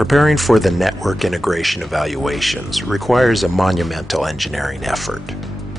Preparing for the network integration evaluations requires a monumental engineering effort.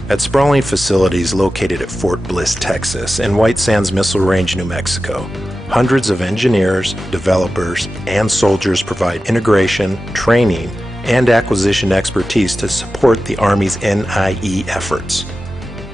At sprawling facilities located at Fort Bliss, Texas, and White Sands Missile Range, New Mexico, hundreds of engineers, developers, and soldiers provide integration, training, and acquisition expertise to support the Army's NIE efforts.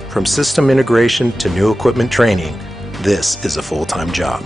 From system integration to new equipment training, this is a full-time job.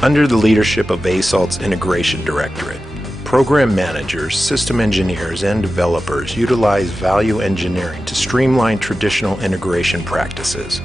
Under the leadership of ASA(ALT)'s Integration Directorate, program managers, system engineers, and developers utilize value engineering to streamline traditional integration practices.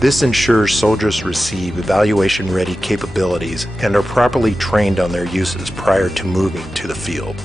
This ensures soldiers receive evaluation-ready capabilities and are properly trained on their uses prior to moving to the field.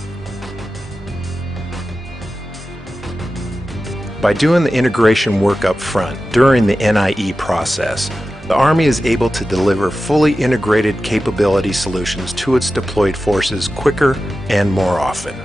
By doing the integration work up front during the NIE process, the Army is able to deliver fully integrated capability solutions to its deployed forces quicker and more often.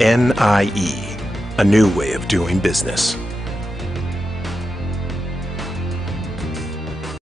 NIE, a new way of doing business.